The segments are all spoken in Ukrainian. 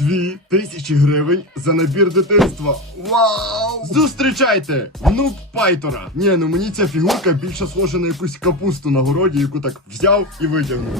Дві тисячі гривень за набір дитинства. Вау! Зустрічайте! Внук Пайтора. Ні, ну мені ця фігурка більше схожа на якусь капусту на городі, яку так взяв і витягнув.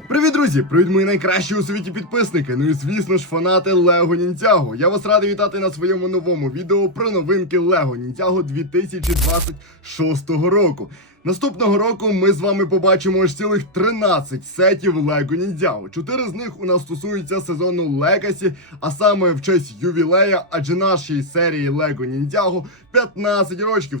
Привіт, друзі! Привіт, мої найкращі у світі підписники. Ну і звісно ж, фанати Лего Ніндзяго. Я вас радий вітати на своєму новому відео про новинки Лего Ніндзяго 2026 року. Наступного року ми з вами побачимо аж цілих 13 сетів Lego Ninjago. Чотири з них у нас стосуються сезону Legacy, а саме в честь ювілея, адже нашій серії Lego Ninjago 15 років.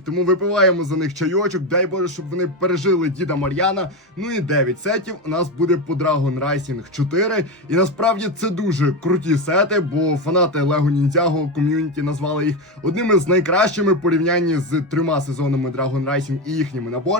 Тому випиваємо за них чайочок. Дай Боже, щоб вони пережили діда Мар'яна. Ну і 9 сетів у нас буде по Dragon Racing 4. І насправді це дуже круті сети, бо фанати Lego Ninjago ком'юніті назвали їх одними з найкращими порівнянні з трьома сезонами Dragon Racing і їхніми наборами.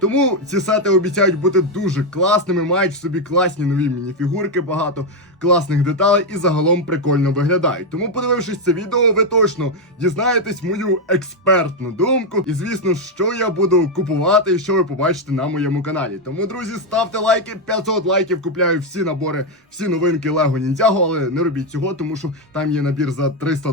Тому ці сети обіцяють бути дуже класними, мають в собі класні нові мініфігурки, багато класних деталей і загалом прикольно виглядають. Тому, подивившись це відео, ви точно дізнаєтесь мою експертну думку. І звісно, що я буду купувати і що ви побачите на моєму каналі. Тому, друзі, ставте лайки, 500 лайків купляю всі набори, всі новинки Lego Ninjago, але не робіть цього, тому що там є набір за 300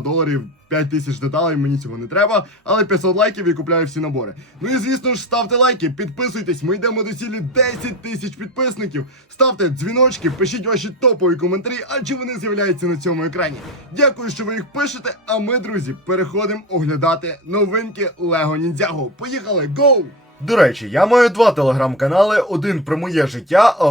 доларів. 5 тисяч деталей, мені цього не треба, але 500 лайків і купляю всі набори. Ну і звісно ж, ставте лайки, підписуйтесь, ми йдемо до цілі 10 тисяч підписників. Ставте дзвіночки, пишіть ваші топові коментарі, адже вони з'являються на цьому екрані. Дякую, що ви їх пишете. А ми, друзі, переходимо оглядати новинки Лего Ніндзяго. Поїхали, гоу! До речі, я маю два телеграм-канали: один про моє життя, а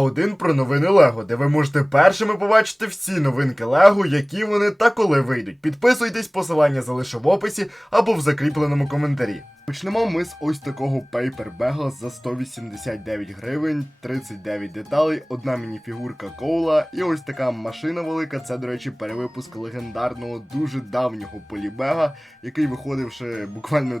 один про новини Лего, де ви можете першими побачити всі новинки Лего, які вони та коли вийдуть. Підписуйтесь, посилання залишу в описі або в закріпленому коментарі. Почнемо ми з ось такого пейпербега за 189 гривень, 39 деталей, одна мініфігурка коула і ось така машина велика. Це, до речі, перевипуск легендарного дуже давнього полібега, який виходив ще буквально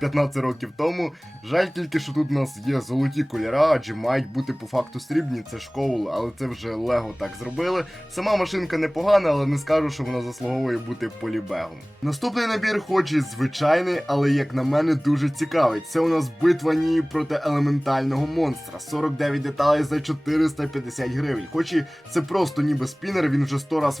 15 років тому. Жаль тільки, що тут у нас є золоті кольора, адже мають бути по факту срібні, це ж коул, але це вже Лего так зробили. Сама машинка непогана, але не скажу, що вона заслуговує бути полібегом. Наступний набір, хоч і звичайний, але як на мене дуже цікавий. Це у нас битва Нії проти елементального монстра. 49 деталей за 450 гривень. Хоч і це просто ніби спінер, він вже 100 раз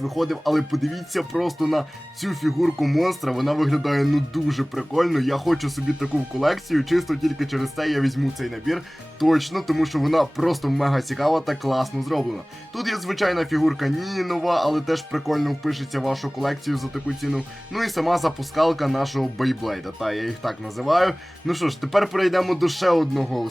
виходив, але подивіться просто на цю фігурку монстра. Вона виглядає ну дуже прикольно. Я хочу собі таку в колекцію. Чисто тільки через це я візьму цей набір. Точно, тому що вона просто мега цікава та класно зроблена. Тут є звичайна фігурка Нії нова, але теж прикольно впишеться в вашу колекцію за таку ціну. Ну і сама запускалка нашого Бейблейда. Та я їх так називаю. Ну що ж, тепер перейдемо до ще одного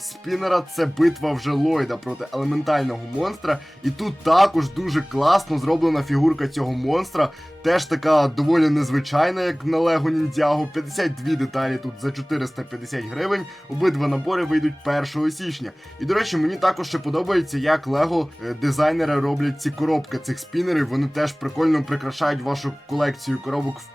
спінера. Це битва вже Ллойда проти елементального монстра. І тут також дуже класно зроблена фігурка цього монстра. Теж така доволі незвичайна, як на Lego Ninjago. 52 деталі тут за 450 гривень. Обидва набори вийдуть 1 січня. І до речі, мені також ще подобається, як Lego е, дизайнери роблять ці коробки цих спінерів. Вони теж прикольно прикрашають вашу колекцію коробок в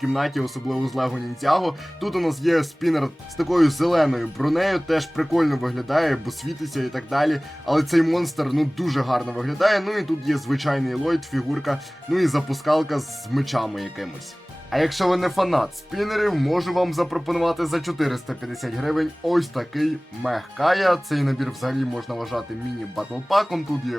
кімнаті, особливо з Lego Ninjago. Тут у нас є спінер з такою зеленою бронею, теж прикольно виглядає, бо світиться і так далі. Але цей монстр ну дуже гарно виглядає. Ну і тут є звичайний Ллойд, фігурка, ну і запускалка з мечами якимось. А якщо ви не фанат спінерів, можу вам запропонувати за 450 гривень ось такий мех Кая. Цей набір взагалі можна вважати міні-батлпаком. Тут є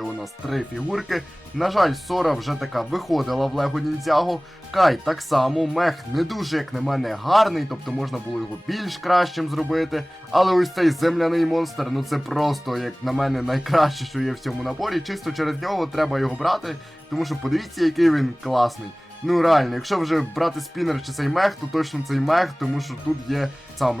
у нас три фігурки. На жаль, Сора вже така виходила в Lego Ninjago. Кай так само, мех не дуже, як на мене, гарний, тобто можна було його більш кращим зробити. Але ось цей земляний монстр, ну це просто, як на мене, найкраще, що є в цьому наборі. Чисто через нього треба його брати, тому що подивіться, який він класний. Ну реально, якщо вже брати спінер чи цей мех, то точно цей мех, тому що тут є сам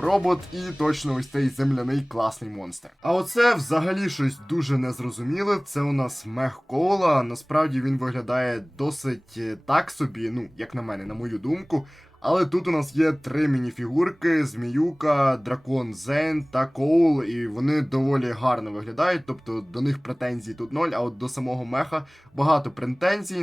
робот і точно ось цей земляний класний монстр. А оце взагалі щось дуже незрозуміле. Це у нас мех кола. Насправді він виглядає досить е, так собі, ну, як на мене, на мою думку. Але тут у нас є три мініфігурки: Зміюка, Дракон Зен та Коул, і вони доволі гарно виглядають, тобто до них претензій тут ноль, а от до самого меха багато претензій.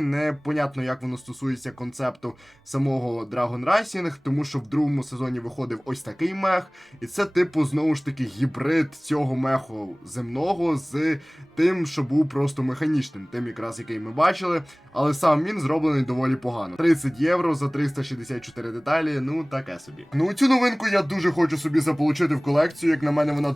Непонятно, як воно стосується концепту самого Dragon Racing, тому що в другому сезоні виходив ось такий мех, і це, типу, знову ж таки, гібрид цього меху земного з тим, що був просто механічним, тим якраз який ми бачили. Але сам він зроблений доволі погано. 30 євро за 364 4 деталі, ну таке собі. Ну цю новинку я дуже хочу собі заполучити в колекцію. Як на мене, вона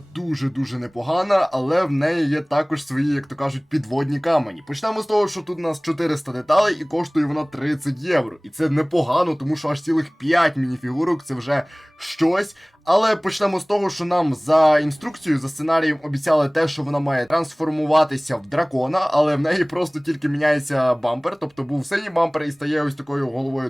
дуже-дуже непогана, але в неї є також свої, як то кажуть, підводні камені. Почнемо з того, що тут у нас 400 деталей і коштує вона 30 євро. І це непогано, тому що аж цілих 5 мініфігурок це вже щось. Але почнемо з того, що нам за інструкцією, за сценарієм обіцяли те, що вона має трансформуватися в дракона, але в неї просто тільки міняється бампер. Тобто був синій бампер і стає ось такою головою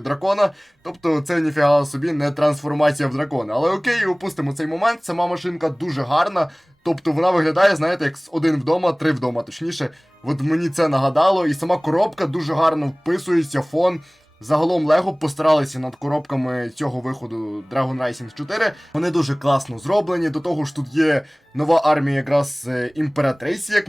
дракона. Тобто це ніфіга собі не трансформація в дракона. Але окей, опустимо цей момент. Сама машинка дуже гарна. Тобто вона виглядає, знаєте, як з один вдома, три вдома, точніше. От мені це нагадало, і сама коробка дуже гарно вписується, фон. Загалом Лего постаралися над коробками цього виходу Dragon Racing 4. Вони дуже класно зроблені. До того ж, тут є нова армія якраз е, імператриці, як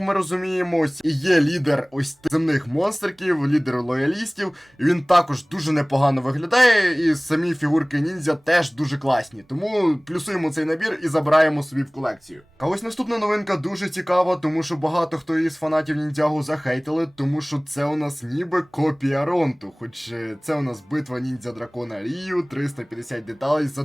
ми розуміємо. І є лідер ось земних монстриків, лідер лоялістів. Він також дуже непогано виглядає. І самі фігурки ніндзя теж дуже класні. Тому плюсуємо цей набір і забираємо собі в колекцію. А ось наступна новинка дуже цікава, тому що багато хто із фанатів ніндзягу захейтили, тому що це у нас ніби копія Ронту. Хоч е, це у нас битва ніндзя дракона Рію, 350 деталей за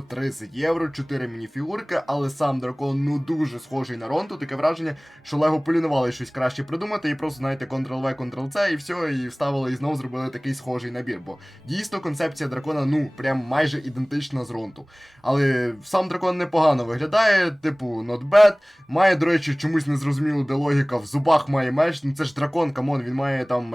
30 євро, 4 мініфігурки, але сам дракон ну дуже схожий на Ронту. Таке враження, що Лего полінували щось краще придумати, і просто, знаєте, Ctrl-V, Ctrl-C, і все, і вставили і знову зробили такий схожий набір. Бо дійсно концепція дракона, ну, прям майже ідентична з Ронту. Але сам дракон непогано виглядає, типу, not bad. Має, до речі, чомусь незрозуміло, де логіка. В зубах має меч. Ну це ж дракон, камон, він має там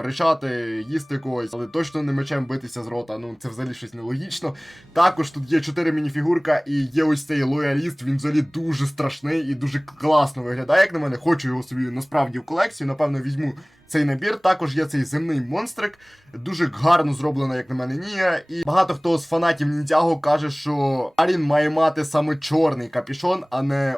ричати, їсти когось, але точно не мечем битися з рота. Ну це взагалі щось нелогічно. Також тут є 4 мініфігурка, і є ось цей лояліст. Він взагалі дуже страшний і дуже класно виглядає, як на мене. Хочу його собі насправді в колекцію. Напевно, візьму цей набір. Також є цей земний монстрик. Дуже гарно зроблена, як на мене, Нія. І багато хто з фанатів Ніндзяго каже, що Арін має мати саме чорний капішон, а не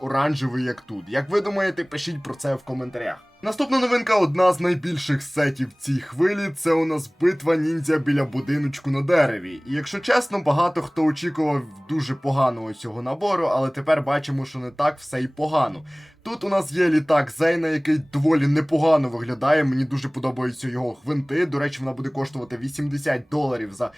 оранжевий, як тут. Як ви думаєте, пишіть про це в коментарях. Наступна новинка одна з найбільших сетів цій хвилі. Це у нас битва ніндзя біля будиночку на дереві. І якщо чесно, багато хто очікував дуже поганого цього набору, але тепер бачимо, що не так все й погано. Тут у нас є літак Зейна, який доволі непогано виглядає. Мені дуже подобаються його гвинти. До речі, вона буде коштувати 80 доларів за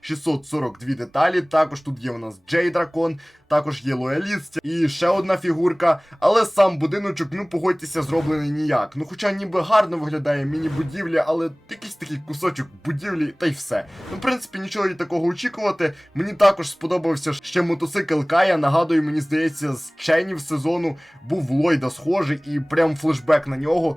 642 деталі. Також тут є у нас Джей Дракон, також є лояліст і ще одна фігурка. Але сам будиночок, ну погодьтеся, зроблений ніяк. Ну, хоча ніби гарно виглядає міні-будівля, але якийсь такий кусочок будівлі, та й все. Ну, в принципі, нічого і такого очікувати. Мені також сподобався ще мотоцикл Кая. Нагадую, мені здається, з ченів сезону був в Ллойда схожий і прям флешбек на нього.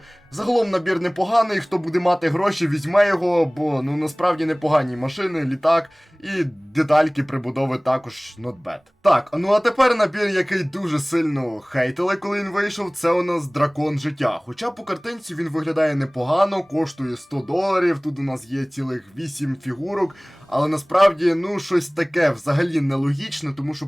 Загалом набір непоганий. Хто буде мати гроші, візьме його, бо ну насправді непогані машини, літак і детальки прибудови також not bad. Так, ну а тепер набір, який дуже сильно хейтили, коли він вийшов, це у нас дракон життя. Хоча по картинці він виглядає непогано, коштує 100 доларів. Тут у нас є цілих 8 фігурок. Але насправді, ну, щось таке взагалі нелогічне, тому що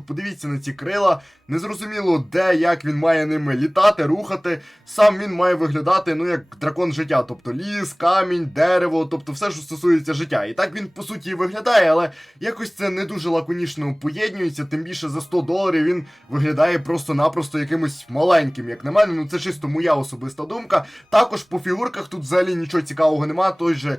подивіться на ці крила, незрозуміло, де, як він має ними літати, рухати. Сам він має виглядати, ну, як дракон життя, тобто ліс, камінь, дерево, тобто все, що стосується життя. І так він, по суті, виглядає, але якось це не дуже лаконічно поєднується, тим більше за 100 доларів він виглядає просто-напросто якимось маленьким, як на мене. Ну це чисто моя особиста думка. Також по фігурках тут взагалі нічого цікавого нема. Той же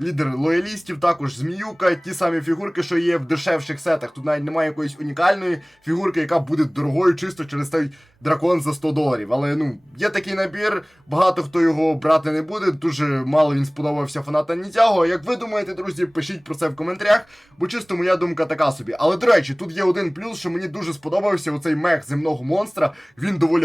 лідер лоялістів, також зміюка, ті самі фігурки, що є в дешевших сетах. Тут навіть немає якоїсь унікальної фігурки, яка буде дорогою чисто через той дракон за 100 доларів. Але ну, є такий набір, багато хто його брати не буде. Дуже мало він сподобався фанатам Ніндзяго. Як ви думаєте, друзі, пишіть про це в коментарях, бо чисто моя думка така собі. Але до речі, тут є один плюс, що мені дуже сподобався оцей мех земного монстра. Він доволі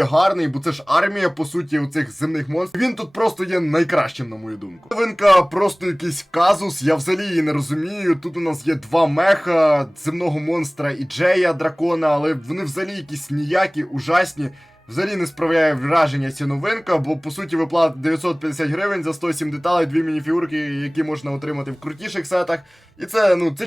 гарний, бо це ж армія, по суті, у цих земних монстрів. Він тут просто є найкращим, на мою думку. Новинка просто якийсь казус, я взагалі її не розумію. Тут у нас є два меха земного монстра і Джея дракона, але вони взагалі якісь ніякі, ужасні. Взагалі не справляє враження ця новинка, бо по суті виплата 950 гривень за 107 деталей, дві мініфігурки, які можна отримати в крутіших сетах. І це, ну, це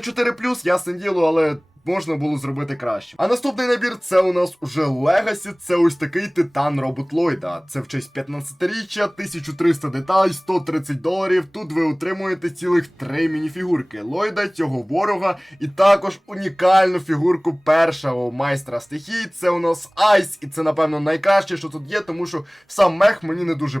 4 ясне діло, але можна було зробити краще. А наступний набір це у нас уже Легасі. Це ось такий титан робот Ллойда. Це в честь 15-річчя, 1300 деталей, 130 доларів. Тут ви отримуєте цілих три мініфігурки Ллойда, цього ворога, і також унікальну фігурку першого майстра стихій. Це у нас Айс, і це, напевно, найкраще, що тут є, тому що сам мех мені не дуже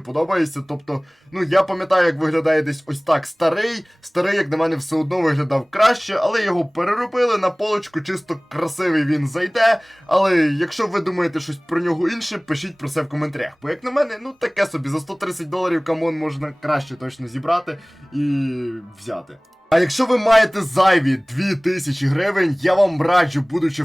подобається. Тобто, ну я пам'ятаю, як виглядає десь ось так старий. Старий, як на мене, все одно виглядав краще, але його переробили на полочку фоточку, чисто красивий він зайде. Але якщо ви думаєте щось про нього інше, пишіть про це в коментарях. Бо як на мене, ну таке собі за 130 доларів камон можна краще точно зібрати і взяти. А якщо ви маєте зайві 2000 гривень, я вам раджу, будучи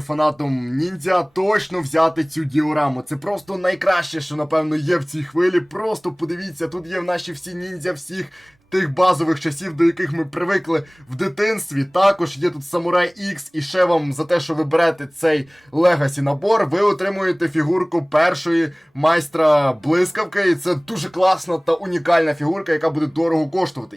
фанатом ніндзя, точно взяти цю діораму. Це просто найкраще, що напевно є в цій хвилі. Просто подивіться, тут є в наші всі ніндзя всіх. Тих базових часів, до яких ми привикли в дитинстві. Також є тут Samurai X, і ще вам за те, що ви берете цей Legacy набор, ви отримуєте фігурку першої майстра блискавки. І це дуже класна та унікальна фігурка, яка буде дорого коштувати.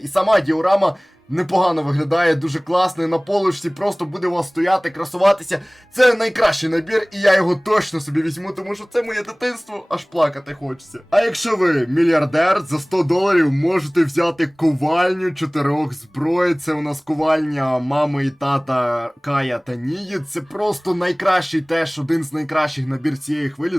І сама діорама непогано виглядає, дуже класно. і На полочці просто буде у вас стояти, красуватися. Це найкращий набір, і я його точно собі візьму, тому що це моє дитинство, аж плакати хочеться. А якщо ви мільярдер, за 100 доларів можете взяти ковальню чотирьох зброї. Це у нас ковальня мами і тата Кая та Нії. Це просто найкращий теж один з найкращих набір цієї хвилі.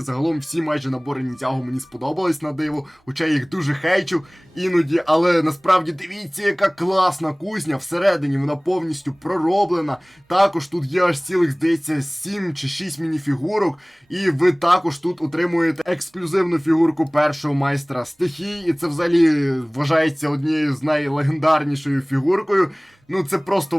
Загалом всі майже набори Ніндзяго мені сподобались на диво, хоча я їх дуже хейчу іноді, але насправді дивіться, яка класна кузня. Всередині вона повністю пророблена. Також тут є аж цілих, здається, 7 чи 6 мініфігурок. І ви також тут отримуєте ексклюзивну фігурку першого майстра стихій. І це взагалі вважається однією з найлегендарнішою фігуркою. Ну, це просто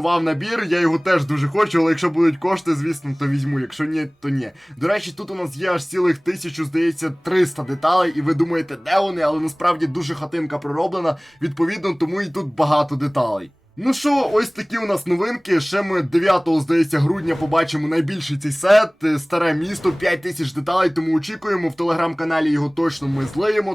вав набір, я його теж дуже хочу, але якщо будуть кошти, звісно, то візьму. Якщо ні, то ні. До речі, тут у нас є аж цілих тисячу, здається, 300 деталей, і ви думаєте, де вони, але насправді дуже хатинка пророблена, відповідно, тому і тут багато деталей. Ну що, ось такі у нас новинки. Ще ми 9, здається, грудня побачимо найбільший цей сет. е, Старе місто, 5 тисяч деталей, тому очікуємо. В телеграм-каналі його точно ми злиємо,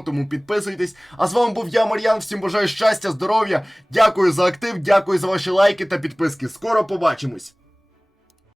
тому підписуйтесь. А з вами був я, Мар'ян. Всім бажаю щастя, здоров'я. Дякую за актив, дякую за ваші лайки та підписки. Скоро побачимось.